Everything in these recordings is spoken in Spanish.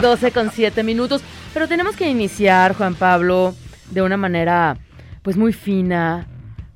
12 con 7 minutos. Pero tenemos que iniciar, Juan Pablo, de una manera pues muy fina,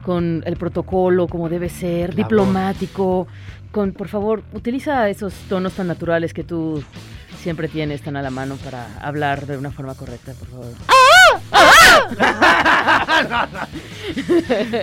con el protocolo como debe ser, diplomático. Con, por favor, utiliza esos tonos tan naturales que tú siempre tienes tan a la mano para hablar de una forma correcta, por favor.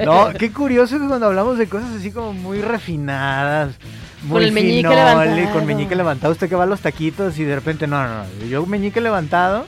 No, qué curioso que cuando hablamos de cosas así como muy refinadas, muy el meñique levantado. con meñique levantado, usted que va a los taquitos y de repente, no, no, no, yo meñique levantado,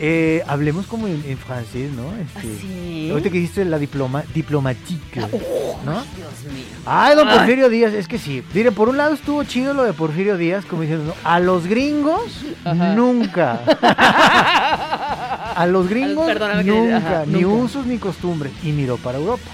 eh, hablemos como en, en francés, ¿no? Este, Así. Ahorita que dijiste la diploma, diplomatique, ¿no? Dios mío. Ay, don Ay. Porfirio Díaz, es que sí. Mire, por un lado estuvo chido lo de Porfirio Díaz, como diciendo, a los gringos, Ajá. nunca. a los gringos, que- nunca, ajá, ni nunca. usos ni costumbres. Y miró para Europa.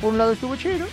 Por un lado estuvo chido.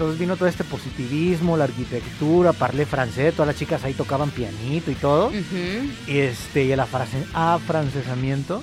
Entonces vino todo este positivismo, la arquitectura, parlé francés, todas las chicas ahí tocaban pianito y todo. Ujú. Y este, y el afrancesamiento.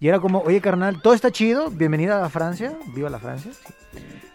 Y era como, oye carnal, todo está chido, bienvenida a Francia, viva la Francia. sí.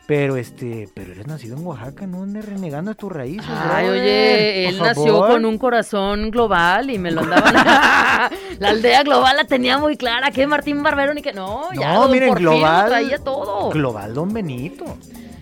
Pero este, pero eres nacido en Oaxaca, no andes renegando de tus raíces. Ay, brother, oye, él nació favor. con un corazón global y me lo andaban. la aldea global la tenía muy clara. Que Martín Barbero ni que. No, ya. No, don miren, Porfirio global. traía todo. Global Don Benito,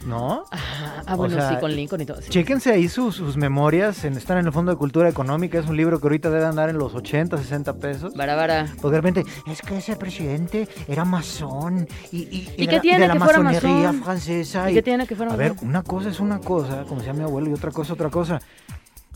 ¿no? Ah, ah, bueno, O sea, sí, con Lincoln y todo. sí. Chéquense ahí sus, sus memorias, en, están en el Fondo de Cultura Económica, es un libro que ahorita debe andar en los 80, 60 pesos. Bara, bara. Porque de repente, es que ese presidente era masón y, y, ¿Y qué tiene de la que fuera masonería masón? francesa. ¿Y qué tiene que fuera A ver, masón? una cosa es una cosa, como decía mi abuelo, y otra cosa otra cosa.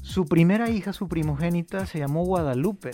Su primera hija, su primogénita, se llamó Guadalupe.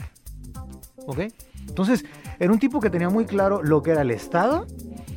¿Ok? Entonces, era un tipo que tenía muy claro lo que era el Estado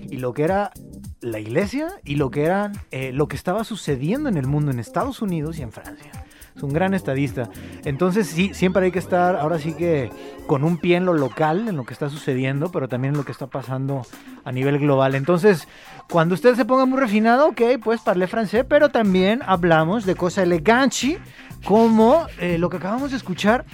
y lo que era la iglesia y lo que era eh, lo que estaba sucediendo en el mundo en Estados Unidos y en Francia. Es un gran estadista. Entonces, sí, siempre hay que estar, ahora sí que con un pie en lo local, en lo que está sucediendo, pero también en lo que está pasando a nivel global. Entonces, cuando usted se ponga muy refinado, ok, pues parle francés, pero también hablamos de cosas elegantes, como eh, lo que acabamos de escuchar.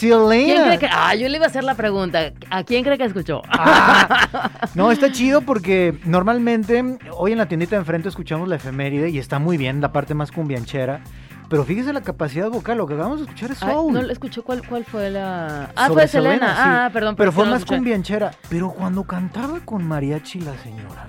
¿Quién cree que.? Ah, yo le iba a hacer la pregunta. ¿A quién cree que escuchó? Ah, no, está chido porque normalmente hoy en la tiendita de enfrente escuchamos la efeméride y está muy bien la parte más cumbianchera. Pero fíjese la capacidad vocal, lo que acabamos de escuchar es Ay, soul. no le escuché cuál, cuál fue la. Ah, Sobre fue Selena. sí. Ah, perdón. Pero fue no más cumbianchera. Pero cuando cantaba con mariachi la señora,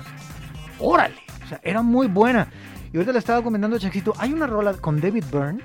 órale, o sea, era muy buena. Y ahorita le estaba comentando a Chaxito, hay una rola con David Byrne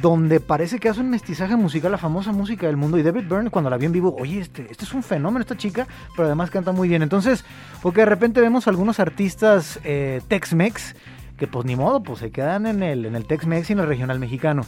donde parece que hace un mestizaje musical, la famosa música del mundo. Y David Byrne, cuando la vi en vivo, oye, este, este es un fenómeno, esta chica, pero además canta muy bien. Entonces, porque de repente vemos algunos artistas eh, Tex-Mex que pues ni modo, pues se quedan en el, en el Tex-Mex y en el regional mexicano.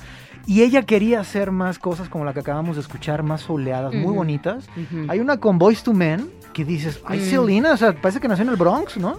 Y ella quería hacer más cosas como la que acabamos de escuchar, más soleadas, muy Ujú. bonitas. Ujú. Hay una con Boys to Men que dices, ay, Mm. Selena, o sea, parece que nació en el Bronx, ¿no?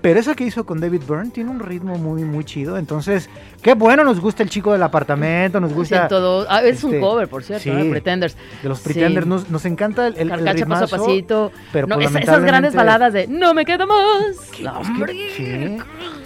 Pero esa que hizo con David Byrne tiene un ritmo muy, muy chido. Entonces, qué bueno, nos gusta el chico del apartamento, nos gusta Siento- ah, es un este, cover, por cierto, sí, ¿no? Pretenders. de los Sí. Pretenders. Nos, nos encanta el, el, el Carcacha paso a ritmazo, pasito. pero No, pues, esa- esas grandes baladas de No me queda más. ¿Qué? No, Es que- hombre.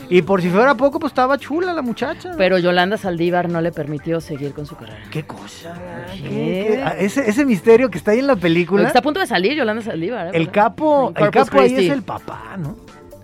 Y por si fuera poco, pues estaba chula la muchacha. Pero Yolanda Saldívar no le permitió seguir con su carrera. ¿Qué cosa? ¿Qué? ¿Qué- qué? Ah, Ese, ese misterio que está ahí en la película. Está a punto de salir Yolanda Saldívar. ¿eh? El capo, el capo ahí es el papá, ¿no?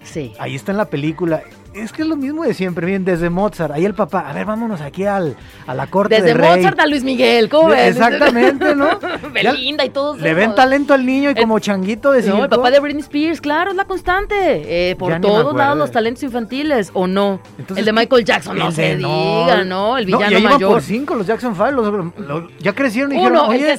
Sí. Ahí está en la película. Es que es lo mismo de siempre, bien, desde Mozart. Ahí el papá, a ver, vámonos aquí al, a la corte Desde del rey. Mozart a Luis Miguel, ¿cómo De- ves? exactamente, ¿no? Belinda y todos. Le ven talento al niño y El- como changuito de No, el papá de Britney Spears, claro, es la constante. Eh, por Ya todos lados los talentos infantiles, ¿o no? Entonces, el de. Michael Jackson, no El se de- diga, ¿no? El No, villano ya iban mayor. por cinco los Jackson Five. los- los- ya crecieron y dijeron, Uno, el oye, que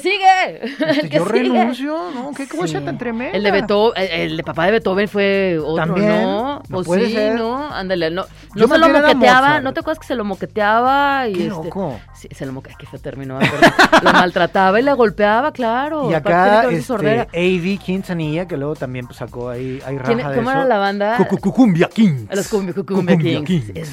sigue. este, el que yo sigue. renuncio, ¿no? ¿Qué cosa Sí. tan tremenda? El de Beethoven, el, el de papá de Beethoven fue otro, También, ¿no? no Pues puede sí, ser. ¿no? Ándale, no, se lo moqueteaba. ¿no te acuerdas que se lo moqueteaba? Y Qué este, loco. Sí, se lo moqueteaba, término, me acuerdo. lo maltrataba y la golpeaba, claro. Y acá, que este. AV Quintanilla, que luego también pues, sacó ahí, ahí raja ¿Quién- de ¿Cómo eso. era la banda? Cu- cu- Cucumbia Kings. Los Cumbia, Cumbia Cucumbia Kings. Kings. Eso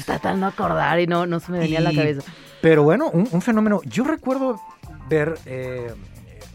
está tratando de acordar y no, no se me venía a la cabeza. Pero bueno, un, un fenómeno. Yo recuerdo ver eh,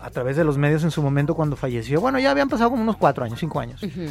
a través de los medios en su momento cuando falleció. Bueno, ya habían pasado como unos cuatro años, cinco años. Ujú.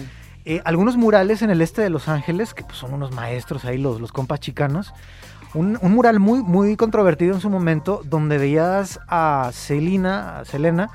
Eh, algunos murales en el este de Los Ángeles, que pues, son unos maestros ahí, los, los compas chicanos. Un, mural muy, muy controvertido en su momento, donde veías a Selena, a Selena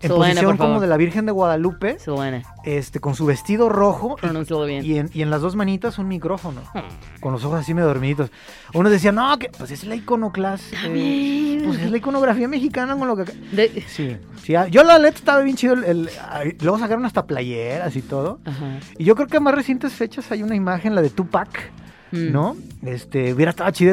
en Selena, posición como de la Virgen de Guadalupe, Selena, este, con su vestido rojo y- bien. y en, y en las dos manitas un micrófono, Hmm. con los ojos así medio dormiditos. Unos decían, no, que pues es la iconoclasia, bien. pues es la iconografía mexicana con lo que... De- Sí, sí, ah, yo la neta estaba bien chido, el, el- ay, luego sacaron hasta playeras y todo. Ajá. Y yo creo que a más recientes fechas hay una imagen, la de Tupac, Mm. ¿no? Este, hubiera estado chido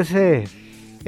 ese,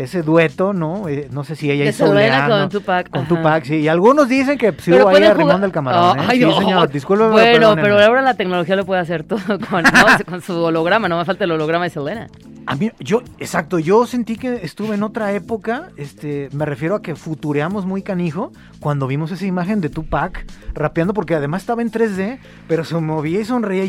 ese dueto, ¿no? Eh, no sé si ella y Selena Soleano, con Tupac, Con ajá. Tupac, sí. Y algunos dicen que sí hubo ahí pueden a Rimón jugar- del Camarón, ¿eh? Ay, sí, no. señor, discúlpeme, Bueno, pero ahora la tecnología lo puede hacer todo con, ¿no? con su holograma. No me falta el holograma de Selena. A mí, yo, exacto, yo sentí que estuve en otra época, este, me refiero a que futureamos muy canijo cuando vimos esa imagen de Tupac rapeando, porque además estaba en 3D, pero se movía y sonreía y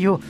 yo,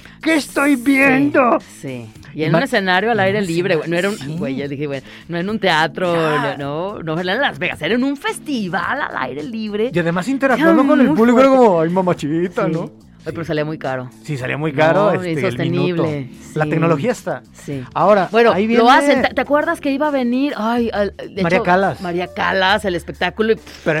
¿qué estoy viendo? Sí. sí. Y en Ma- un escenario al aire libre, güey. No era un. sí. Güey, yo dije, bueno, no en un teatro, Ya. no, no, no era en Las Vegas, era en un festival al aire libre. Y además interactuando Era con el público, era fuerte. como, ay, mamachita, Sí. ¿no? Ay, pero salía muy caro. Sí, salía muy caro. No, este, el insostenible. La sí. tecnología está. Sí. Ahora, Bueno, ahí viene... lo hacen. ¿Te, acuerdas que iba a venir? Ay, al- María hecho, Calas. María Calas, el espectáculo. y, Pero,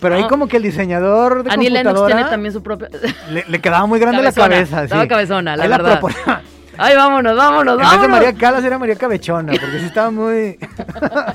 pero ahí como que el diseñador de Annie Lennox computadora tiene también su propia. le, le quedaba muy grande Cabezona, la cabeza. estaba sí. cabezona, la Ahí verdad. proponía- Ay, vámonos, vámonos, vámonos. María Calas era María Cabechona, porque sí estaba muy...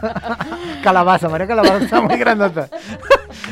Calabaza, María Calabaza estaba muy grandota.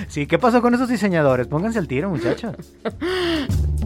Sí, ¿qué pasó con esos diseñadores? Pónganse al tiro, muchachos.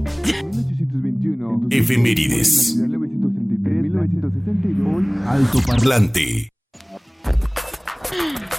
1821. Efemérides. 1962. Alto Parlante.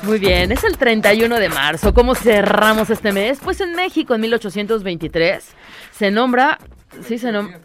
Muy bien, es el 31 de marzo. ¿Cómo cerramos este mes? Pues en México, en 1823, se nombra. Sí, se nombra.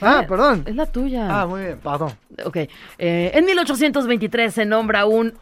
Ah, perdón. Es la tuya. Ah, muy bien, perdón. Ok. eh, en 1823 se nombra un.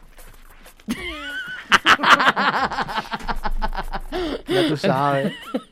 Ya tú sabes.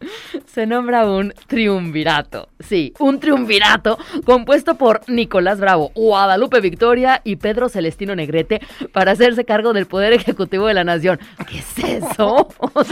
Se nombra un triunvirato. Sí, un triunvirato compuesto por Nicolás Bravo, Guadalupe Victoria y Pedro Celestino Negrete para hacerse cargo del poder ejecutivo de la nación. ¿Qué es eso? O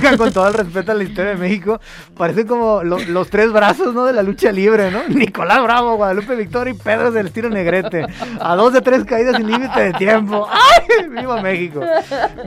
sea, con todo el respeto a la historia de México, parecen como lo- los tres brazos, ¿no? De la lucha libre, ¿no? Nicolás Bravo, Guadalupe Victoria y Pedro del Estilo Negrete. A dos de tres caídas sin límite de tiempo. ¡Ay! ¡Viva México!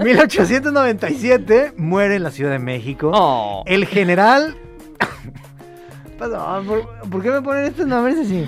1897 muere en la Ciudad de México. oh. El general. Perdón, ¿por, por qué me ponen estos nombres así?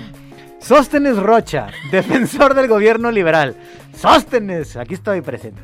Sóstenes Rocha, defensor del gobierno liberal. Sóstenes, aquí estoy presente.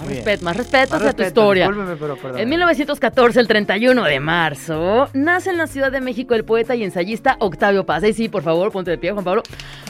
Más respeto, más respeto hacia tu historia. pero. En 1914, el 31 de marzo, nace en la Ciudad de México el poeta y ensayista Octavio Paz. Y sí, por favor, ponte de pie, Juan Pablo.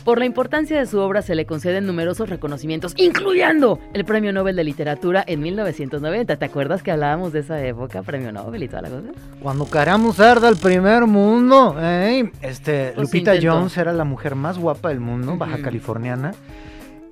Por la importancia de su obra se le conceden numerosos reconocimientos, incluyendo el Premio Nobel de Literatura en 1990. ¿Te acuerdas que hablábamos de esa época, Premio Nobel y toda la cosa? Cuando queramos ser del primer mundo, ¿eh? Este, Pues Lupita. Jones era la mujer más guapa del mundo, baja Ujú. californiana.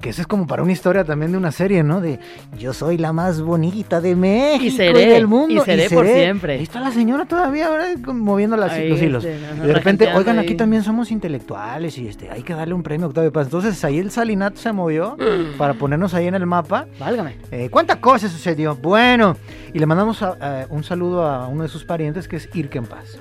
Que eso es como para una historia también de una serie, ¿no? De yo soy la más bonita de México Y seré, del mundo. y seré por siempre. Ahí está la señora todavía, ¿verdad? Moviendo las- Ahí, los hilos. este, y de repente, oigan, aquí también somos intelectuales y este, hay que darle un premio a Octavio Paz. Entonces ahí el Salinato se movió para ponernos ahí en el mapa. Válgame. Eh, ¿Cuántas cosas sucedió? Bueno, y le mandamos a- a un saludo a uno de sus parientes que es Irken Paz.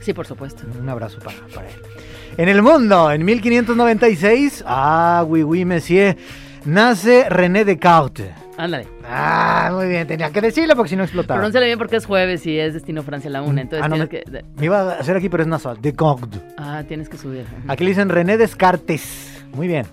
Sí, por supuesto. Un abrazo para, para él. En el mundo, en 1596, ah, oui, oui, monsieur, nace René Descartes. Ándale. Ah, muy bien, tenía que decirlo porque si no explotaba. Pronúnciale bien porque es jueves y es Destino Francia la una. Entonces Ah, no, tienes me- que. Me iba a hacer aquí, pero es nasal. Descartes. Ah, tienes que subir. Aquí le dicen René Descartes. Muy bien.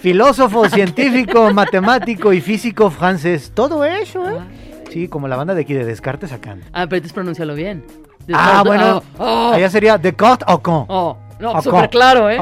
Filósofo, científico, matemático y físico francés. Todo eso, ¿eh? Ah. Sí, como la banda de aquí de Descartes acá. Ah, pero entonces pronúncialo bien. Ah, bueno. Oh, Allá sería Descartes o con. oh, no, Acá. súper claro, ¿eh?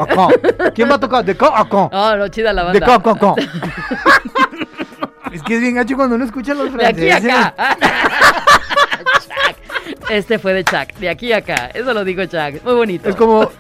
¿Quién va a tocar? Descartes o con. Oh, no, chida la banda. De con, con. es que es bien gacho cuando uno escucha los De aquí a franceses. acá. Este fue de Chuck. De aquí a acá. Eso lo dijo Chuck. Muy bonito. Es como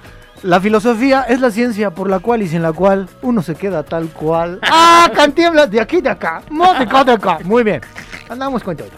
La filosofía es la ciencia por la cual y sin la cual uno se queda tal cual. ¡Ah! Cantiemblas de aquí de acá. De acá. Muy bien. Andamos con todo.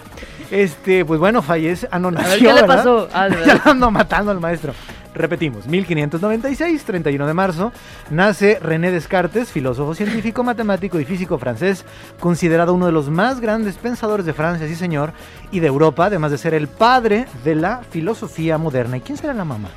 Este, pues bueno, fallece. Ah, no, A ver, nació, ¿qué le ¿verdad? pasó? Ah, de ya lo ando matando al maestro. Repetimos, 1596, 31 de marzo, nace René Descartes, filósofo científico, matemático y físico francés, considerado uno de los más grandes pensadores de Francia, sí señor, y de Europa, además de ser el padre de la filosofía moderna. ¿Y quién será la mamá?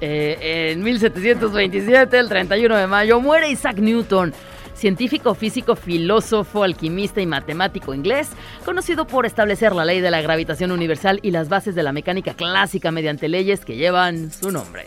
Eh, en 1727, el 31 de mayo, muere Isaac Newton, científico, físico, filósofo, alquimista y matemático inglés, conocido por establecer la ley de la gravitación universal y las bases de la mecánica clásica mediante leyes que llevan su nombre.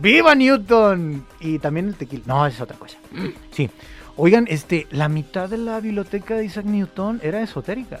¡Viva Newton! Y también el tequila. No, es otra cosa. Sí. Oigan, este, la mitad de la biblioteca de Isaac Newton era esotérica.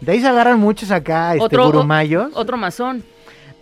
De ahí se agarran muchos acá, este, Otro- gurumayos. Otro masón.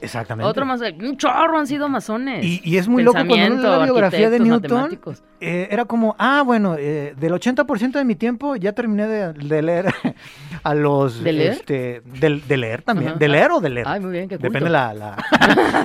Exactamente. Otro masón. Un chorro han sido masones. Y, y es muy loco cuando uno lee la biografía de Newton. eh, era como, ah, bueno, eh, del 80% de mi tiempo ya terminé de, de leer a los... ¿De leer? Este, de, leer también. Ajá. ¿De leer o de leer? Ay, muy bien, qué culto. Depende la, la,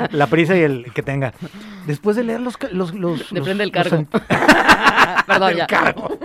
la prisa y el que tenga. Después de leer los... los, los Depende los- del cargo. los- Perdón, ya. cargo.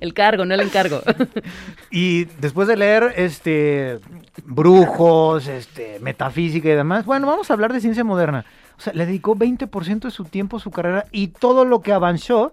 El cargo, no el encargo. Y después de leer este brujos, este metafísica y demás, bueno, vamos a hablar de ciencia moderna. O sea, le dedicó 20% de su tiempo a su carrera y todo lo que avanzó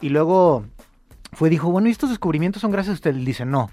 y luego fue dijo, "Bueno, ¿y estos descubrimientos son gracias a usted." Dice, "No.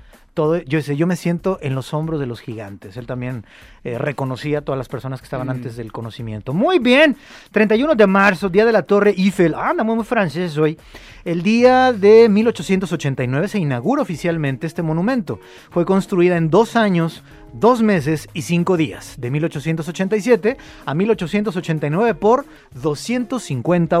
Todo, yo yo me siento en los hombros de los gigantes. Él también eh, reconocía a todas las personas que estaban Mm. antes del conocimiento. Muy bien, 31 de marzo, día de la Torre Eiffel. Ah, anda muy francés hoy. El día de 1889 se inaugura oficialmente este monumento. Fue construida en dos años, dos meses y cinco días, de 1887 a 1889 por 250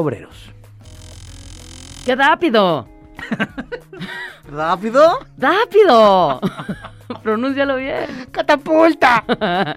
obreros. ¡Qué rápido! ¿Rápido? ¡Rápido! Pronúncialo bien. ¡Catapulta!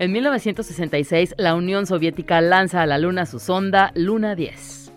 En 1966, la Unión Soviética lanza a la Luna su sonda Luna 10.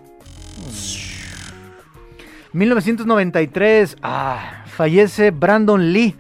1993, ah, fallece Brandon Lee,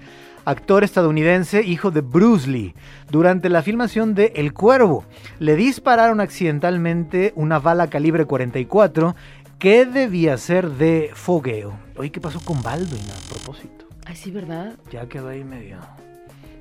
actor estadounidense, hijo de Bruce Lee. Durante la filmación de El Cuervo, le dispararon accidentalmente una bala calibre 44 que debía ser de fogueo. Oye, ¿qué pasó con Baldwin a propósito? Ay, sí, ¿verdad? Ya quedó ahí medio...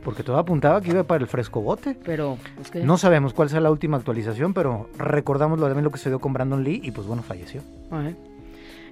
Porque todo apuntaba que iba para el frescobote. Pero, pues, ¿qué? No sabemos cuál será la última actualización, pero recordamos lo, también lo que se dio con Brandon Lee y pues bueno, falleció. Ajá.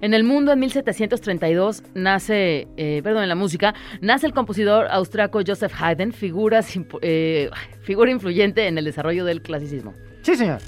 En el mundo, en 1732, nace, eh, perdón, en la música, nace el compositor austriaco Joseph Haydn, figuras impo- eh, figura influyente en el desarrollo del clasicismo. Sí, señor.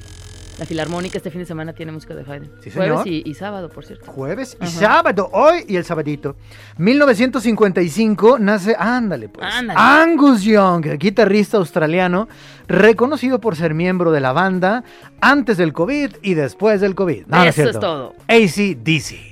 La Filarmónica este fin de semana tiene música de Haydn. Sí, Jueves y, y sábado, por cierto. Jueves y sábado, hoy y el sabadito. 1955 nace, ándale pues, Ándale. Angus Young, guitarrista australiano, reconocido por ser miembro de la banda antes del COVID y después del COVID. No, no Eso es cierto. todo. AC/DC.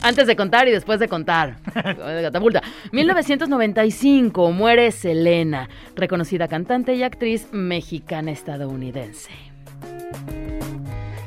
Antes de contar y después de contar. De Catapulta. 1995 muere Selena, reconocida cantante y actriz mexicana-estadounidense.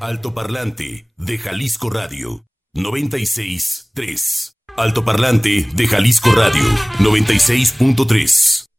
Altoparlante de Jalisco Radio 96.3. Altoparlante de Jalisco Radio 96.3.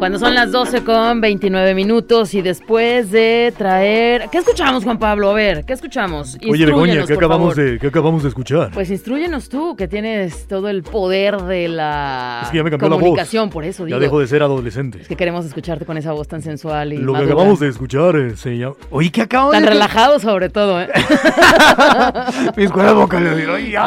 Cuando son las 12 con 29 minutos y después de traer... ¿Qué escuchamos, Juan Pablo? A ver, ¿qué escuchamos? Oye, Begoña, ¿qué acabamos, favor. de, ¿qué acabamos de escuchar? Pues instruyenos tú, que tienes todo el poder de la es que ya me cambió la voz. comunicación, por eso digo. Ya dejo de ser adolescente. Es que queremos escucharte con esa voz tan sensual y Lo que acabamos de escuchar eh, se llama... Oye, ¿qué acabo Tan de relajado sobre todo, ¿eh? Mis cuerdas vocales. digo, "Ay, ya,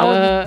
Ah,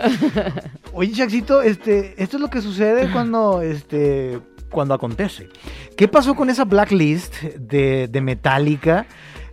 Oye, Chaxito, este, esto es lo que sucede cuando, este, cuando acontece. ¿Qué pasó con esa blacklist de, de Metallica?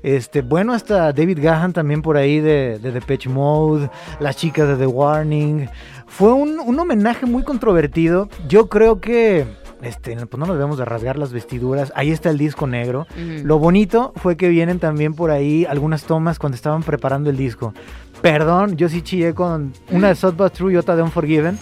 Este, bueno, hasta David Gahan también por ahí de, de Depeche Mode, las chicas de The Warning. Fue un, un homenaje muy controvertido. Yo creo que, este, pues no nos debemos de rasgar las vestiduras. Ahí está el disco negro. ujú. Lo bonito fue que vienen también por ahí algunas tomas cuando estaban preparando el disco. Perdón, yo sí chillé con una de South But True y otra de Unforgiven.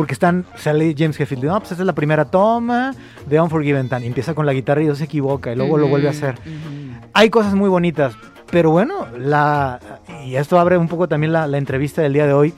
Porque están, sale James Hetfield, no, pues esta es la primera toma de Unforgiven, tan, empieza con la guitarra y no se equivoca, y luego lo vuelve a hacer. Hay cosas muy bonitas. pero bueno, la, y esto abre un poco también la, la entrevista del día de hoy.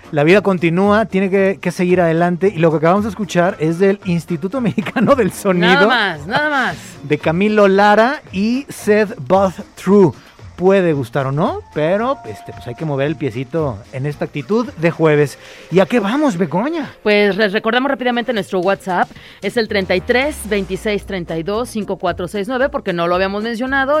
La vida continúa, tiene que, que seguir adelante y lo que acabamos de escuchar es del Instituto Mexicano del Sonido Nada más, nada más. de Camilo Lara y Seth Both True. Puede gustar o no, pero este, pues hay que mover el piecito en esta actitud de jueves. ¿Y a qué vamos, Begoña? Pues les recordamos rápidamente nuestro WhatsApp, es el 33 26 32 5469, porque no lo habíamos mencionado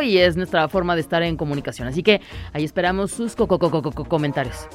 y es nuestra forma de estar en comunicación. Así que ahí esperamos sus co- co- co- co- co- comentarios.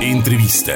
Entrevista.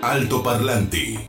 Alto Parlante.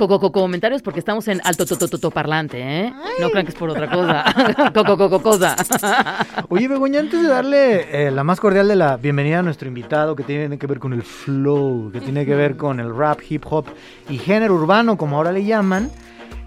Co- co- co- comentarios porque estamos en alto to- to- to- to- parlante, ¿eh? No crean que es por otra cosa. Co- co- co- co- cosa. Oye, Begoña, antes de darle eh, la más cordial de la bienvenida a nuestro invitado, que tiene que ver con el flow, que tiene que ver con el rap, hip hop y género urbano, como ahora le llaman.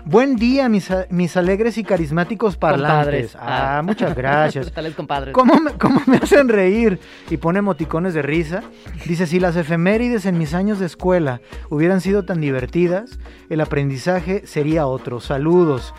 Buen día, mis, mis alegres y carismáticos parlantes. Compadres. Ah, muchas gracias. Tales compadres. ¿Cómo me, cómo me hacen reír? Y pone emoticones de risa. Dice, si las efemérides en mis años de escuela hubieran sido tan divertidas, el aprendizaje sería otro. Saludos.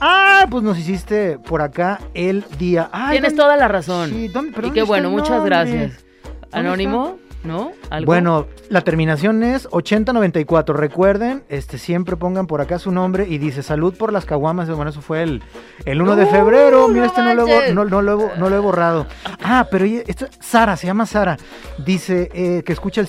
Ah, pues nos hiciste por acá el día. Ay, Tienes ¿dónde- toda la razón. Sí, ¿dónde- pero y ¿dónde qué bueno, muchas gracias. ¿Dónde Anónimo, ¿no? ¿Algo? Bueno, la terminación es 8094. Recuerden, este, siempre pongan por acá su nombre y dice salud por las caguamas. Bueno, eso fue el, el 1 de ¡Uh, febrero. Mira, no este no lo, he, no, no lo he no lo he borrado. Ah, pero esto, Sara, se llama Sara. Dice eh, que escucha el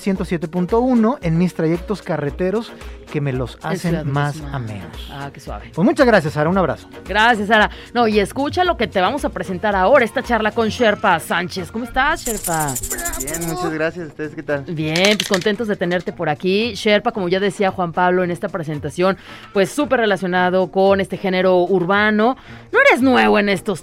107.1 en mis trayectos carreteros que me los En hacen más amenos. Ah, qué suave. Pues muchas gracias, Sara. Un abrazo. Gracias, Sara. No, y escucha lo que te vamos a presentar ahora, esta charla con Sherpa Sánchez. ¿Cómo estás, Sherpa? Bien, muchas gracias. ¿Ustedes qué tal? Bien, pues contentos de tenerte por aquí. Sherpa, como ya decía Juan Pablo en esta presentación, pues súper relacionado con este género urbano. No eres nuevo en estos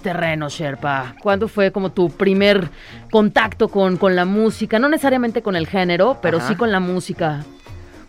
terrenos, Sherpa. ¿Cuándo fue como tu primer contacto con, con la música? No necesariamente con el género, pero Ajá. sí con la música.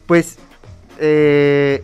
Pues, eh,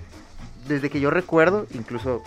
desde que yo recuerdo, incluso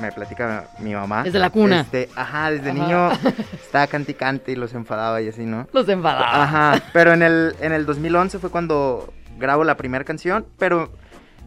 me platica mi mamá. Desde la cuna. este, ajá, desde Ajá. niño estaba canticante y los enfadaba y así, ¿no? Los enfadaba. Ajá, pero en el, en el 2011 fue cuando grabo la primera canción, pero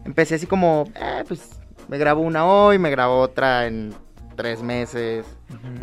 empecé así como, eh, pues me grabo una hoy, me grabo otra en tres meses,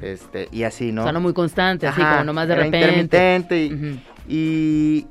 este, y así, ¿no? O sea, no muy constante, así Ajá, como nomás de era repente. intermitente y, y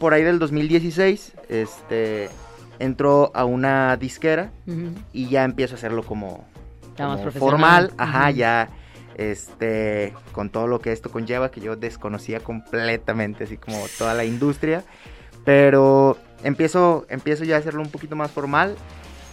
por ahí del 2016, este, entró a una disquera y ya empiezo a hacerlo como, más formal, ajá, ya, este, con todo lo que esto conlleva, que yo desconocía completamente, así como toda la industria, pero empiezo, empiezo ya a hacerlo un poquito más formal,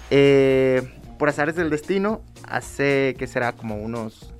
eh, por azares del destino, hace que será como unos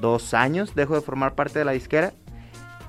dos años, dejo de formar parte de la disquera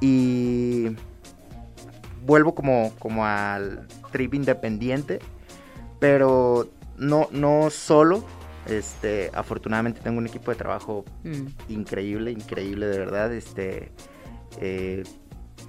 y vuelvo como, como al trip independiente, pero no, no solo. Este, afortunadamente tengo un equipo de trabajo Mm. increíble, increíble de verdad. Este, eh,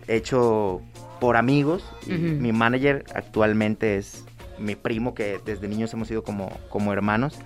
hecho por amigos. y. Mi manager actualmente es mi primo que desde niños hemos sido como, como hermanos.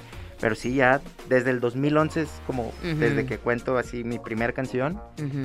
Pero sí, ya desde el 2011 es como desde que cuento así mi primera canción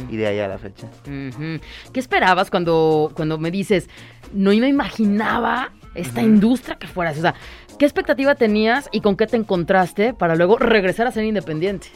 y de ahí a la fecha. ¿Qué esperabas cuando, cuando me dices, no me imaginaba esta industria que fueras? O sea, ¿qué expectativa tenías y con qué te encontraste para luego regresar a ser independiente?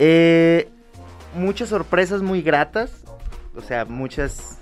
Eh, muchas sorpresas muy gratas, o sea, muchas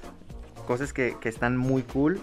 cosas que, que están muy cool.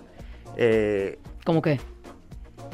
Eh, ¿Cómo qué?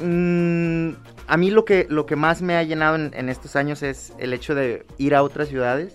mm, a mí lo que, lo que más me ha llenado en, en estos años es el hecho de ir a otras ciudades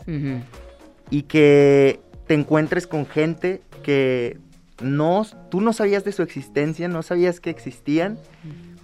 y que te encuentres con gente que no, tú no sabías de su existencia, no sabías que existían,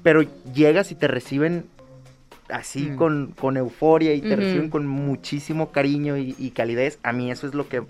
pero llegas y te reciben así Mm. con, con euforia y te reciben con muchísimo cariño y, y calidez. A mí eso es lo que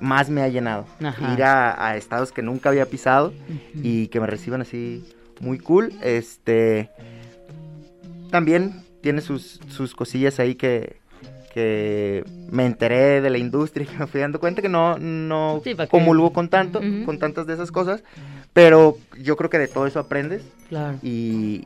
más me ha llenado. Ajá. Ir a, a estados que nunca había pisado y que me reciban así muy cool. Este también tiene sus, sus cosillas ahí que, que me enteré de la industria y me fui dando cuenta que no, no Sí, comulgo con tanto, con tantas de esas cosas. Pero yo creo que de todo eso aprendes Claro. y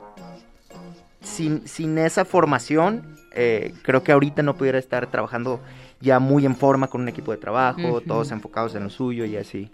sin, sin esa formación, eh, creo que ahorita no pudiera estar trabajando ya muy en forma con un equipo de trabajo, todos enfocados en lo suyo y así.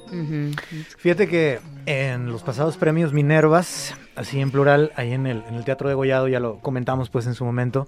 Fíjate que en los pasados premios Minervas, así en plural, ahí en el, en el Teatro de Gollado, ya lo comentamos pues en su momento,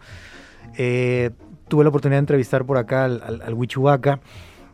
eh, tuve la oportunidad de entrevistar por acá al, al, al Huichuaca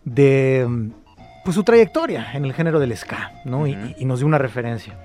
de pues, su trayectoria en el género del ska, ¿no? Y nos dio una referencia.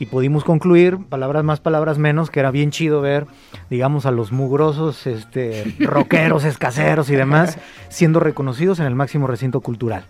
Y pudimos concluir, palabras más, palabras menos, que era bien chido ver, digamos, a los mugrosos este, rockeros, escaseros y demás, siendo reconocidos en el máximo recinto cultural.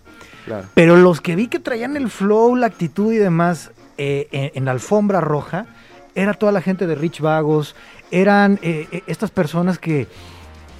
Claro. Pero los que vi que traían el flow, la actitud y demás eh, en, en la alfombra roja, era toda la gente de Rich Vagos, eran eh, eh, estas personas que,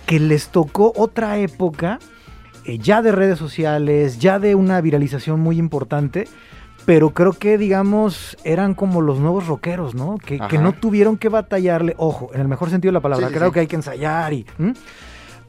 que les tocó otra época, eh, ya de redes sociales, ya de una viralización muy importante, pero creo que, digamos, eran como los nuevos rockeros, ¿no? Que, que no tuvieron que batallarle, ojo, en el mejor sentido de la palabra, sí, creo sí. que hay que ensayar y... ¿m?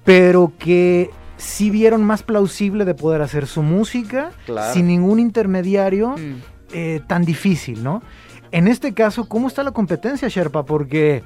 Pero que sí vieron más plausible de poder hacer su música Claro. sin ningún intermediario Mm. eh, tan difícil, ¿no? En este caso, ¿cómo está la competencia, Sherpa? Porque,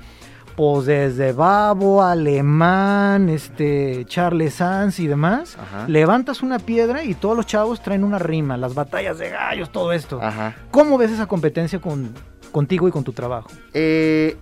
pues desde Babo, Alemán, este, Charles Sanz y demás, Ajá. levantas una piedra y todos los chavos traen una rima, las batallas de gallos, todo esto. Ajá. ¿Cómo ves esa competencia con, contigo y con tu trabajo? Eh,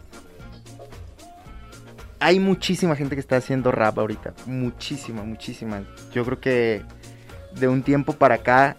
hay muchísima gente que está haciendo rap ahorita. Muchísima, muchísima. Yo creo que de un tiempo para acá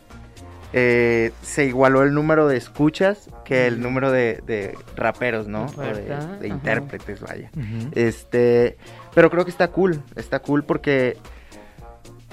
eh, se igualó el número de escuchas que el número de, de raperos, ¿no? O de, intérpretes, vaya. Este, pero creo que está cool, está cool porque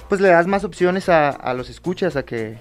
pues le das más opciones a, a los escuchas a que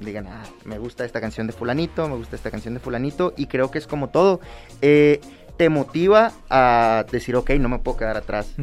digan, ah, me gusta esta canción de fulanito, me gusta esta canción de fulanito y creo que es como todo. Eh, te motiva a decir, ok, no me puedo quedar atrás.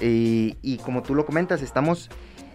Y como tú lo comentas, estamos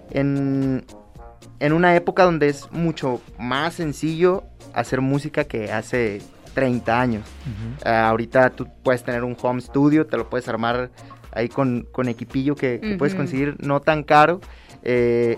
en, en una época donde es mucho más sencillo hacer música que hace 30 años. Ah, ahorita tú puedes tener un home studio, te lo puedes armar ahí con, con equipillo que, que puedes conseguir no tan caro. Eh,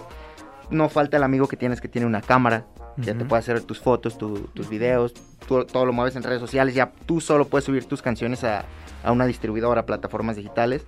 no falta el amigo que tienes que tiene una cámara, que te puede hacer tus fotos, tu- tus videos, tú- todo lo mueves en redes sociales, ya tú solo puedes subir tus canciones a, a una distribuidora, a plataformas digitales.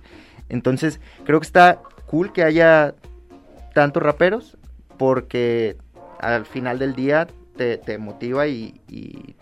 Entonces, creo que está cool que haya tantos raperos, porque al final del día te, te motiva y, y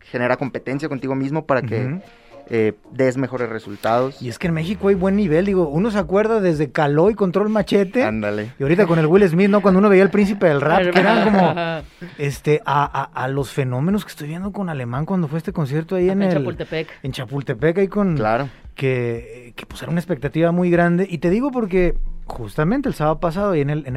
genera competencia contigo mismo para que eh, des mejores resultados. Y es que en México hay buen nivel, digo, uno se acuerda desde Caló y Control Machete. Ándale. Y ahorita con el Will Smith, ¿no? Cuando uno veía el príncipe del rap, que eran como este, a, a- a los fenómenos que estoy viendo con Alemán cuando fue este concierto ahí en, En el, Chapultepec. en Chapultepec, ahí con Claro. que, que pues era una expectativa muy grande. Y te digo porque justamente el sábado pasado ahí en el, en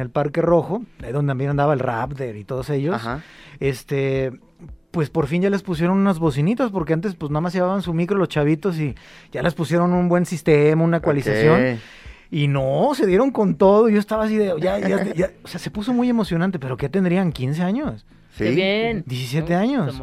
el Parque Rojo, ahí donde también andaba el Raptor y todos ellos, Ajá. este, pues por fin ya les pusieron unas bocinitas, porque antes pues nada más llevaban su micro los chavitos y ya les pusieron un buen sistema, una ecualización. Y no, se dieron con todo. Yo estaba así de, ya, ya, ya, o sea, se puso muy emocionante, pero ¿qué tendrían? ¿15 años? Sí. Qué bien. 17 ¿No? años.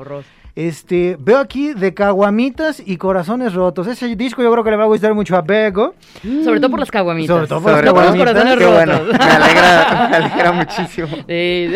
Este, veo aquí de caguamitas y corazones rotos. Ese disco yo creo que le va a gustar mucho a Beco. Sobre todo por las caguamitas. Sobre todo por Sobre los todo, corazones qué bueno. rotos. Me alegra, me alegra muchísimo. Sí.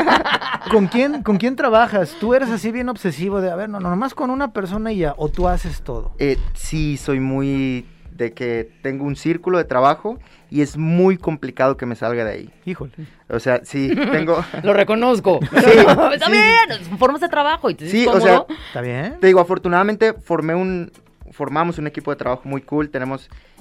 ¿Con quién, ¿Con quién trabajas? ¿Tú eres así bien obsesivo de, a ver, no, no, nomás con una persona y ya, o tú haces todo? Eh, sí, soy muy de que tengo un círculo de trabajo y es muy complicado que me salga de ahí. Híjole. O sea, sí, tengo... Lo reconozco. Sí, Está sí. bien. Formas de trabajo y te Sí, o sea, cómodo. ¿Está bien? Te digo, afortunadamente formé un, formamos un equipo de trabajo muy cool. Tenemos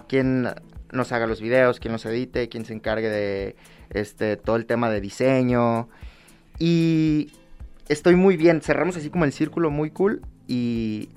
quien nos haga los videos, quien los edite, quien se encargue de este todo el tema de diseño. Y estoy muy bien. Cerramos así como el círculo muy cool. Y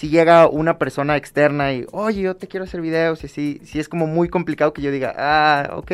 si llega una persona externa y, oye, yo te quiero hacer videos, y así, sí es como muy complicado que yo diga, ah, ok.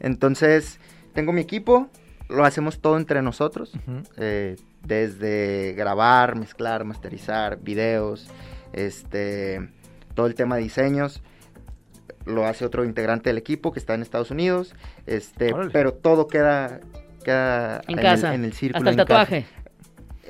Entonces, tengo mi equipo, lo hacemos todo entre nosotros. Eh, desde grabar, mezclar, masterizar, videos, este, todo el tema de diseños, lo hace otro integrante del equipo que está en Estados Unidos, este, Órale. pero todo queda, queda En el- casa. en el círculo. Hasta el en casa.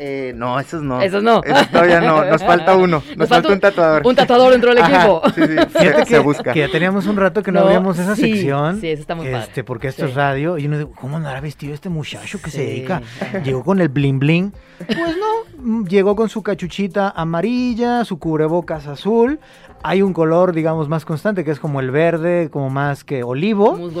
Eh, no, esos no. Esos no. Esos todavía no, nos falta uno, nos, falta un tatuador. Un tatuador dentro del Ajá, equipo. sí, sí, Fíjate se, que, se busca. que ya teníamos un rato que no, No, abríamos esa sí, sección. sí, eso está muy padre. este, Porque esto Sí. es radio. Y uno dice, ¿cómo andará vestido este muchacho que se dedica? Llegó con el bling bling. Pues no, mm, llegó con su cachuchita amarilla, su cubrebocas azul. Hay un color, digamos, más constante, que es como el verde, como más que olivo. Musgo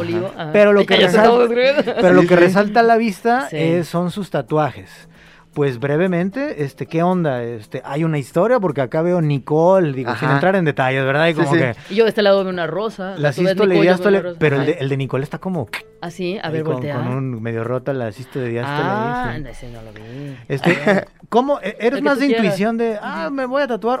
olivo, ajá. Pero lo que resalta-. Pero lo que resalta a la vista Sí. es- son sus tatuajes. Pues brevemente, este, ¿qué onda? Este, hay una historia porque acá veo Nicole, digo, sin entrar en detalles, ¿verdad? Y como sí. que Y yo de este lado veo una rosa. la sístole y diástole, pero el de, el de Nicole está como Ah, sí, a ver, con, voltea. con un medio rota la sístole y diástole. Ah, ahí, sí. ese no lo vi. Este, ¿cómo? ¿E- ¿Eres más de quieras. intuición de, ah, me voy a tatuar?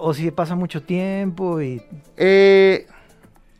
O si pasa mucho tiempo y... Eh,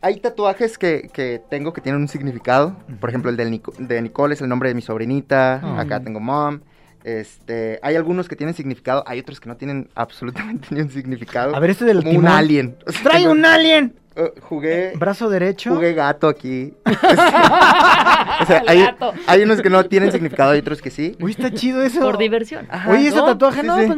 hay tatuajes que, que tengo que tienen un significado. Por ejemplo, el del Nico- de Nicole es el nombre de mi sobrinita. Ah. Acá tengo mom. Este, hay algunos que tienen significado, hay otros que no tienen absolutamente ni un significado. A ver, este del como un timón. alien. O sea, ¡Trae un alien! eh, jugué, Brazo derecho. jugué gato aquí. o sea, hay, gato. hay unos que no tienen significado, hay otros que sí. Uy, está chido eso. Por diversión. Ajá. Oye, ese tatuaje, Sí, no, sí. pues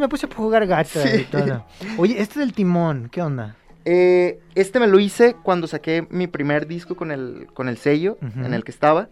me puse a jugar y todo. Oye, este del timón, ¿qué onda? Eh, este me lo hice cuando saqué mi primer disco con el, con el sello en el que estaba.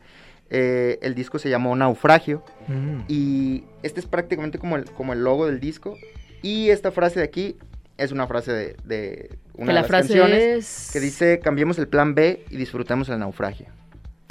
Eh, el disco se llamó Naufragio. Mm. Y este es prácticamente como el, como el logo del disco. Y esta frase de aquí es una frase de, de una que de la las frase canciones es... que dice cambiemos el plan B y disfrutemos el naufragio.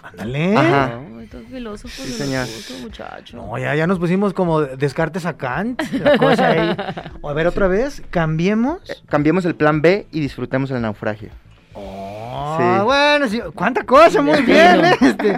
Ándale. Ajá. Ay, tan filósofo Sí, señor. gusto, muchacho. No, ya, ya nos pusimos como descartes a Kant. La cosa ahí. O a ver, otra vez, cambiemos. Eh, cambiemos el plan B y disfrutemos el naufragio. Sí. bueno, sí, cuánta cosa, muy bien. ¿eh? Este,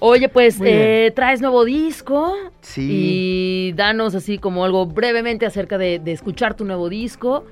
Oye, pues eh, traes nuevo disco Sí. y danos así como algo brevemente acerca de, de escuchar tu nuevo disco.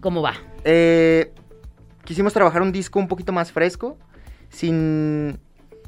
¿Cómo va? Eh, quisimos trabajar un disco un poquito más fresco, sin,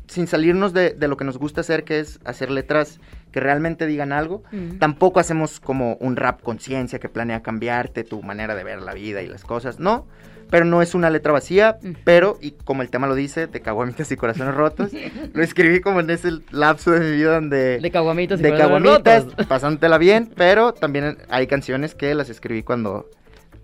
sin salirnos de, de lo que nos gusta hacer, que es hacer letras que realmente digan algo. Tampoco hacemos como un rap conciencia que planea cambiarte tu manera de ver la vida y las cosas, no. Pero no es una letra vacía, pero, y como el tema lo dice, de caguamitas y corazones rotos, lo escribí como en ese lapso de mi vida donde... De caguamitas y de caguamitas, rotos. pasándotela bien, pero también hay canciones que las escribí cuando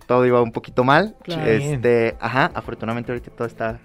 todo iba un poquito mal. Claro. Este, ajá, afortunadamente ahorita todo está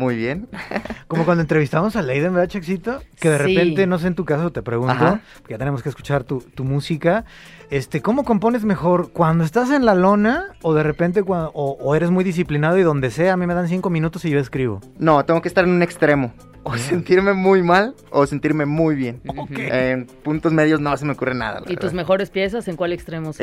muy bien. como cuando entrevistamos a Leiden, ¿verdad, Chexito? Que de Sí. repente, no sé en tu caso, te pregunto, Ajá. porque ya tenemos que escuchar tu, tu música. Este, ¿Cómo compones mejor? ¿Cuando estás en la lona o de repente cuando, o, o eres muy disciplinado y donde sea, a mí me dan cinco minutos y yo escribo? No, tengo que estar en un extremo. O Bien. sentirme muy mal o sentirme muy bien. Ujú. En puntos medios no se me ocurre nada. la ¿Y tus mejores piezas en cuál extremo se?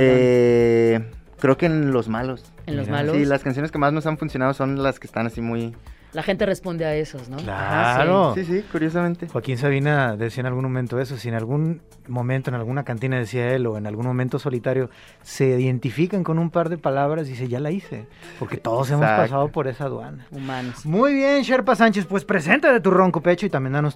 Eh, creo que en los malos. ¿En los mira, malos? Sí, las canciones que más nos han funcionado son las que están así muy... La gente responde a esos, ¿no? Claro. Sí, sí, curiosamente. Joaquín Sabina decía en algún momento eso, si en algún momento, en alguna cantina decía él, o en algún momento solitario, se identifican con un par de palabras, dice, ya la hice, porque todos hemos pasado por esa aduana. Humanos. Muy bien, Sherpa Sánchez, pues presenta de tu ronco pecho y también danos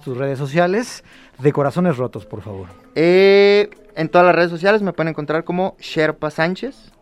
tus redes sociales de corazones rotos, por favor. Eh, en todas las redes sociales me pueden encontrar como Sherpa Sánchez.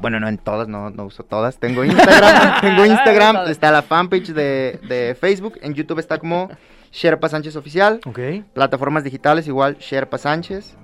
Bueno, no en todas, no, no uso todas. Tengo Instagram, tengo Instagram, está la fanpage de, de Facebook. En YouTube está como Sherpa Sánchez Oficial. ¿Ok? Plataformas digitales igual Sherpa Sánchez.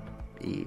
Y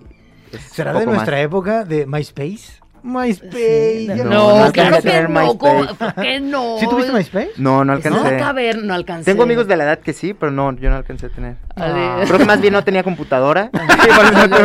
¿Será de nuestra más. época de MySpace? MySpace. Sí, no, no no, alcancé claro a que tener no. MySpace. ¿Por qué no? ¿Sí tuviste MySpace? No, no No, alcancé. caber, no alcancé. Tengo amigos de la edad que sí, pero no, yo no alcancé a tener. Ah, Creo que más bien no tenía computadora. No.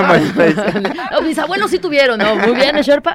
No, mis abuelos sí tuvieron, ¿no? Muy bien, ¿eh, Sherpa.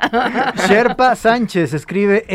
Sherpa Sánchez escribe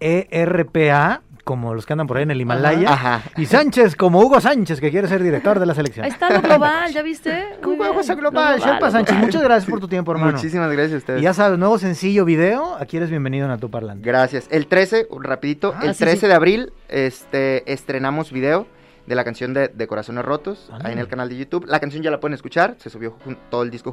S-H-E-R-P-A, como los que andan por ahí en el Himalaya. Ajá. Y Sánchez, como Hugo Sánchez, que quiere ser director de la selección. Ahí está lo global, ¿ya viste? Bien, Cosa lo Global, Sherpa Sánchez, global. muchas gracias por tu tiempo, hermano. Muchísimas gracias a ustedes. Y ya sabes, nuevo sencillo video, aquí eres bienvenido en A Tu Parlante. Gracias. El 13, rapidito, Ah, el sí, 13 sí. de abril este, estrenamos video de la canción de, de Corazones Rotos Ah. ahí en el canal de YouTube. La canción ya la pueden escuchar, se subió jun- todo el disco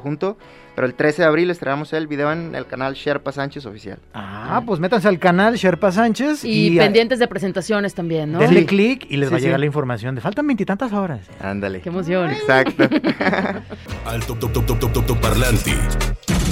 junto, pero el 13 de abril estrenamos el video en el canal Sherpa Sánchez Oficial. Ah, pues métanse al canal Sherpa Sánchez Y, y, pendientes de presentaciones también, ¿no? denle Sí. clic y les Sí, va a llegar sí. la información de faltan veintitantas horas. Ándale. Qué emoción. Exacto. Alto top, top, top, top, top, top parlante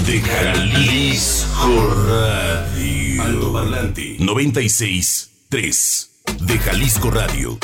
de Jalisco Radio. Alto parlante 96 3 de Jalisco Radio.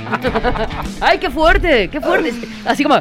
¡Ay, qué fuerte! ¡Qué fuerte! Así como.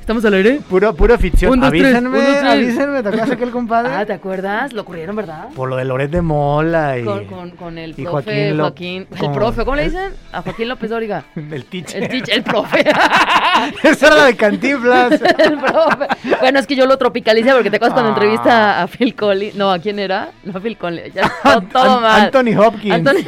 ¿Estamos al aire? Pura, pura ficción. Un, dos, tres, avísenme, un, dos, tres. avísenme, ¿te acuerdas aquel compadre? Ah, ¿te acuerdas? Lo ocurrieron, ¿verdad? Por lo de Loret de Mola y Con, con, con el profe Joaquín Joaquín. Lo- el con- profe, ¿cómo le dicen? A Joaquín López Dóriga. el teacher. El teacher, el profe. Esa era la de Cantinflas. el profe. Bueno, es que yo lo tropicalicé porque te acuerdas cuando Ah. entrevista a Phil Collins. No, ¿a quién era? No, a Phil Collins. Ya, todo, todo mal. Anthony Hopkins. Anthony-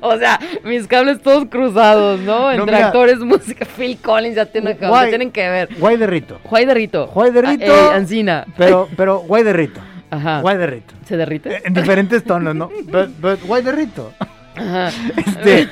O sea, mis cables todos cruzados, ¿no? Entre actores, música, Phil Collins, ya Guay. tienen que ver. Guay de Rito. Juay de Rito. Juay de Rito. Ah, eh, Ancina. Pero, pero guay de Rito. Ajá. Guay de Rito. ¿Se derrite? Eh, En diferentes tonos, ¿no? But, but guay de Rito. Ajá. Este,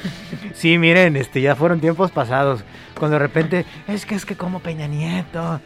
sí, miren, este, ya fueron tiempos pasados. Cuando de repente, es que es que como Peña Nieto.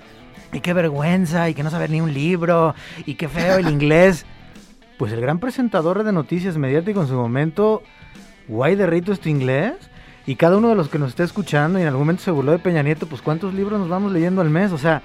Y qué vergüenza, y que no saber ni un libro, y qué feo el inglés. Pues el gran presentador de noticias mediático en su momento, guay de Rito es tu inglés. Y cada uno de los que nos está escuchando y en algún momento se burló de Peña Nieto, pues cuántos libros nos vamos leyendo al mes. O sea,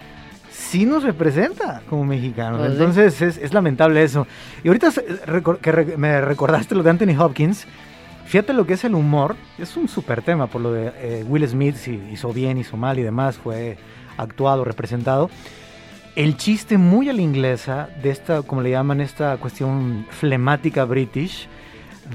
sí nos representa como mexicanos. Entonces es, es lamentable eso. Y ahorita que re- me recordaste lo de Anthony Hopkins. Fíjate lo que es el humor. Es un súper tema por lo de eh, Will Smith, si hizo bien, hizo mal y demás. Fue actuado, representado. El chiste muy a la inglesa de esta, como le llaman, esta cuestión flemática british,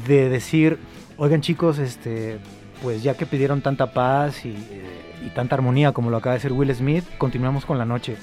de decir, oigan chicos, este, pues ya que pidieron tanta paz y, eh, y tanta armonía como lo acaba de hacer Will Smith, continuamos con la noche.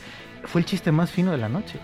Fue el chiste más fino de la noche.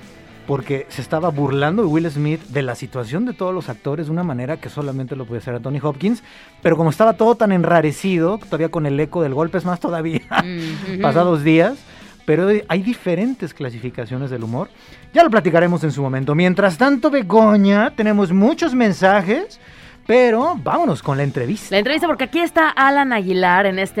Porque se estaba burlando de Will Smith de la situación de todos los actores de una manera que solamente lo podía hacer a Tony Hopkins. Pero como estaba todo tan enrarecido, todavía con el eco del golpe, es más todavía, Mm, pasados días. Pero hay diferentes clasificaciones del humor. Ya lo platicaremos en su momento. Mientras tanto, Begoña, tenemos muchos mensajes. Pero vámonos con la entrevista. La entrevista porque aquí está Alan Aguilar en este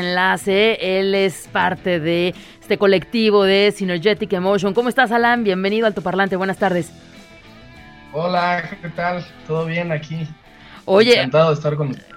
enlace. Él es parte de este colectivo de Synergetic Emotion. ¿Cómo estás, Alan? Bienvenido al Tu Parlante. Buenas tardes. Hola, ¿qué tal? ¿Todo bien aquí? Oye, Encantado de estar con ustedes.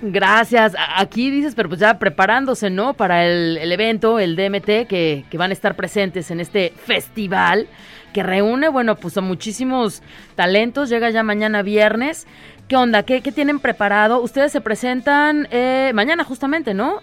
gracias. Aquí dices, pero pues ya preparándose, ¿no? Para el, el evento, el DMT, que, que van a estar presentes en este festival que reúne, bueno, pues a muchísimos talentos. Llega ya mañana viernes. ¿Qué onda? ¿Qué, qué tienen preparado? Ustedes se presentan eh, mañana justamente, ¿no?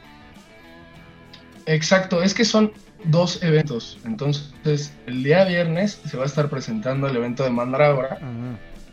Exacto, es que son dos eventos. Entonces, el día viernes se va a estar presentando el evento de Mandrágora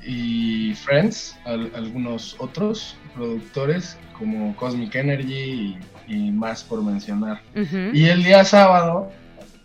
y Friends, al- algunos otros productores como Cosmic Energy y, y más por mencionar. Y el día sábado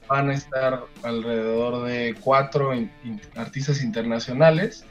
van a estar alrededor de cuatro in- in- artistas internacionales,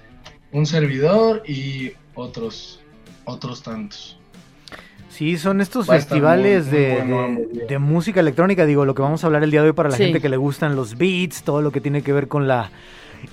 un servidor y otros, otros tantos. Sí, son estos Va festivales muy- muy de, bueno, de- música electrónica, digo, lo que vamos a hablar el día de hoy para la Sí. gente que le gustan los beats, todo lo que tiene que ver con la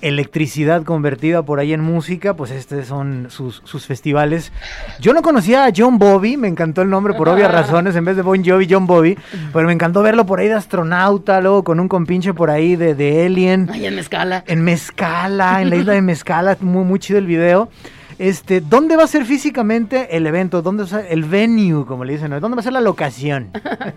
electricidad convertida por ahí en música, pues estos son sus, sus festivales. Yo no conocía a John Bobby, me encantó el nombre por obvias razones, en vez de Bon Jovi, John Bobby, pero me encantó verlo por ahí de astronauta, luego con un compinche por ahí de, de Alien. Ay, en Mezcala. En Mezcala, en la isla de Mezcala, muy, muy chido el video. Este, ¿dónde va a ser físicamente el evento? ¿Dónde va a ser el venue, como le dicen? ¿Dónde va a ser la locación?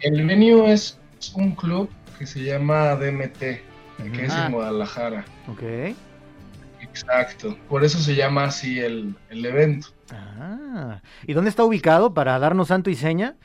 El venue es un club que se llama DMT, que es Ah. en Guadalajara. Ok. Exacto. Por eso se llama así el, el evento. Ah, ¿y dónde está ubicado para darnos santo y seña?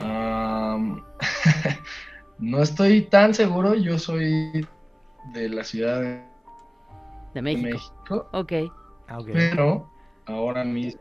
No estoy tan seguro. Yo soy de la Ciudad de De México. México, Ok. Ah, ok. pero ahora mismo.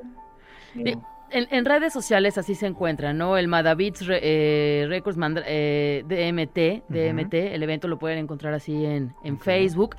En, en redes sociales así se encuentra, ¿no? El Madavits Re- eh, Records Mandra- eh, DMT, DMT, el evento lo pueden encontrar así en, en Facebook.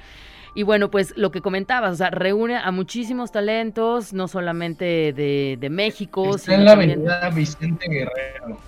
Y bueno, pues lo que comentabas, o sea, reúne a muchísimos talentos, no solamente de, de México, Está en la también- avenida Vicente Guerrero.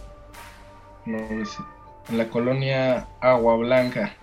En la colonia Agua Blanca.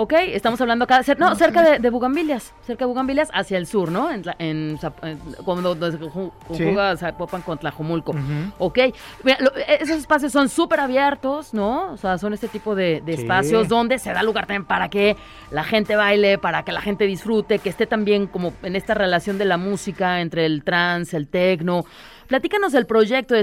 Ok, estamos hablando acá, cer- no, cerca de, de Bugambilias, cerca de Bugambilias, hacia el sur, ¿no? En, en, en- cuando donde se conju- Sí. conjuga Zapopan con Tlajomulco. Ujú. Ok, Mira, lo- e- esos espacios son súper abiertos, ¿no? O sea, son este tipo de, de Sí. espacios donde se da lugar también para que la gente baile, para que la gente disfrute, que esté también como en esta relación de la música entre el trance, el techno. Platícanos del proyecto de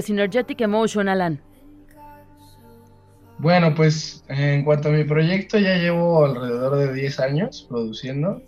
Synergetic Emotion, Alan. Bueno, pues en cuanto a mi proyecto, ya llevo alrededor de 10 años produciendo.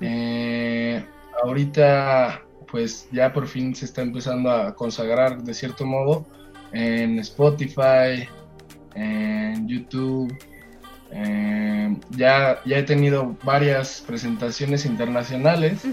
Eh, ahorita, pues ya por fin se está empezando a consagrar de cierto modo en Spotify, en YouTube. Eh, ya, ya he tenido varias presentaciones internacionales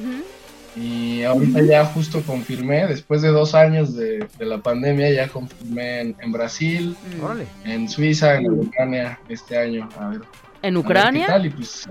y ahorita ya justo confirmé, después de dos años de, de la pandemia, ya confirmé en, en Brasil, Mm. Órale. en Suiza, en Ucrania este año. A ver, ¿En a ver Ucrania qué tal, y pues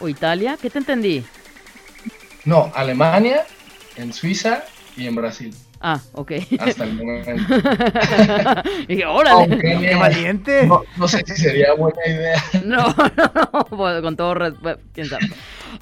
o Italia? ¿Qué te entendí? No, Alemania, en Suiza y en Brasil. Ah, ok. Hasta el momento. y dije, órale. Aunque ¡Qué valiente! no, no sé si sería buena idea. No, no, no, bueno, con todo respeto, quién sabe.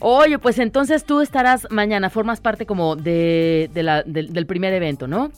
Oye, pues entonces tú estarás mañana, formas parte como de, de la, del- del primer evento, ¿no?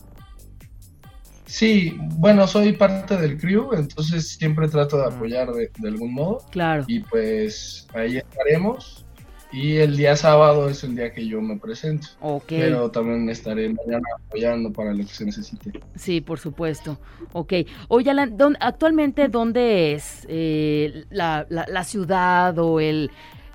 Sí, bueno, soy parte del crew, entonces siempre trato de apoyar de, de algún modo. Claro. Y pues ahí estaremos. Y el día sábado es el día que yo me presento. Ok. Pero también estaré mañana apoyando para lo que se necesite. Sí, por supuesto. Ok. Oye, Alan, ¿dónde- actualmente, ¿dónde es eh, la, la- la ciudad o el,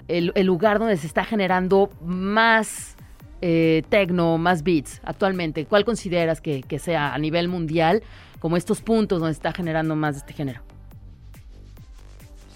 el- el lugar donde se está generando más eh, tecno, más beats actualmente? ¿Cuál consideras que, que sea a nivel mundial como estos puntos donde se está generando más de este género?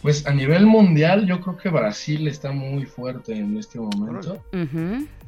Pues a nivel mundial, yo creo que Brasil está muy fuerte en este momento.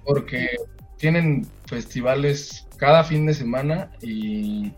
Porque tienen festivales cada fin de semana y,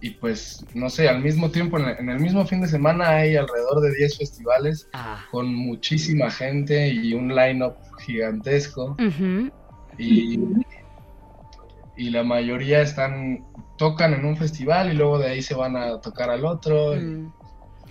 y pues, no sé, al mismo tiempo, en, en el mismo fin de semana hay alrededor de 10 festivales Ah. con muchísima gente y un line-up gigantesco. Y, y la mayoría están tocan en un festival y luego de ahí se van a tocar al otro y- Mm.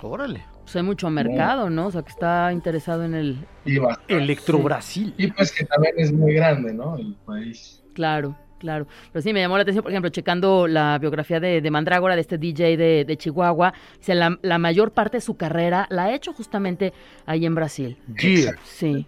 Órale. Pues hay mucho mercado, ¿no? O sea, que está interesado en el... y, va- Electro Brasil. y pues que también es muy grande, ¿no? El país. Claro, claro. Pero sí, me llamó la atención, por ejemplo, checando la biografía de, de Mandrágora, de este DJ de, de Chihuahua, dice, la, la mayor parte de su carrera la ha hecho justamente ahí en Brasil. Yeah. Sí.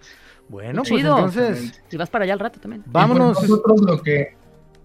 Bueno, pues entonces, Y vas para allá al rato también. Y, pues, vámonos. nosotros lo que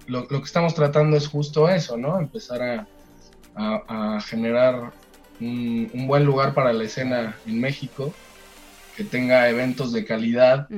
lo, lo que estamos tratando es justo eso, ¿no? Empezar a, a- a generar un, un buen lugar para la escena en México, que tenga eventos de calidad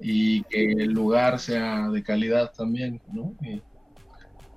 y que el lugar sea de calidad también, ¿no? Y,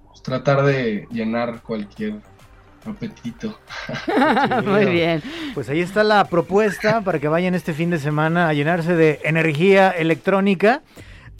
pues, tratar de llenar cualquier apetito. Muy bien. Pues ahí está la propuesta para que vayan este fin de semana a llenarse de energía electrónica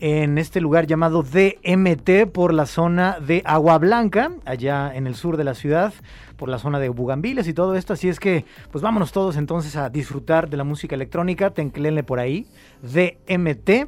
en este lugar llamado DMT por la zona de Agua Blanca, allá en el sur de la ciudad, por la zona de Bugambiles y todo esto. Así es que, pues vámonos todos entonces a disfrutar de la música electrónica. Tenclenle por ahí, DMT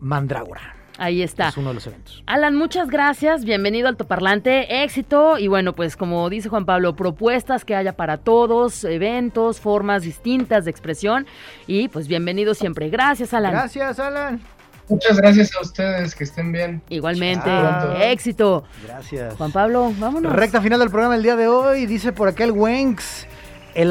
Mandrágora. Ahí está. Es uno de los eventos. Alan, muchas gracias. Bienvenido al Toparlante. Éxito. Y bueno, pues como dice Juan Pablo, propuestas que haya para todos, eventos, formas distintas de expresión. Y pues bienvenido siempre. Gracias, Alan. Gracias, Alan. Muchas gracias a ustedes, que estén bien. Igualmente. Chao. Éxito. Gracias. Juan Pablo, vámonos. Recta final del programa el día de hoy, dice por acá el Wenks. El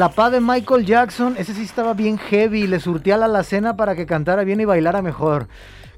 apá de Michael Jackson, ese sí estaba bien heavy, le surtía la alacena para que cantara bien y bailara mejor.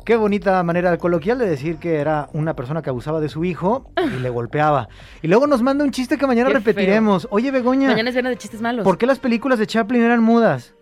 Qué bonita manera coloquial de decir que era una persona que abusaba de su hijo y le golpeaba. Y luego nos manda un chiste que mañana Qué repetiremos. Oye, Begoña, Mañana es viernes de chistes malos. ¿por qué las películas de Chaplin eran mudas?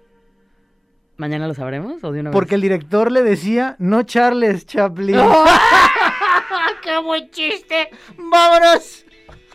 ¿Mañana lo sabremos o de una vez? Porque el director le decía, no Charles Chaplin. ¡Qué buen chiste! ¡Vámonos!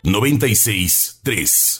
96 3.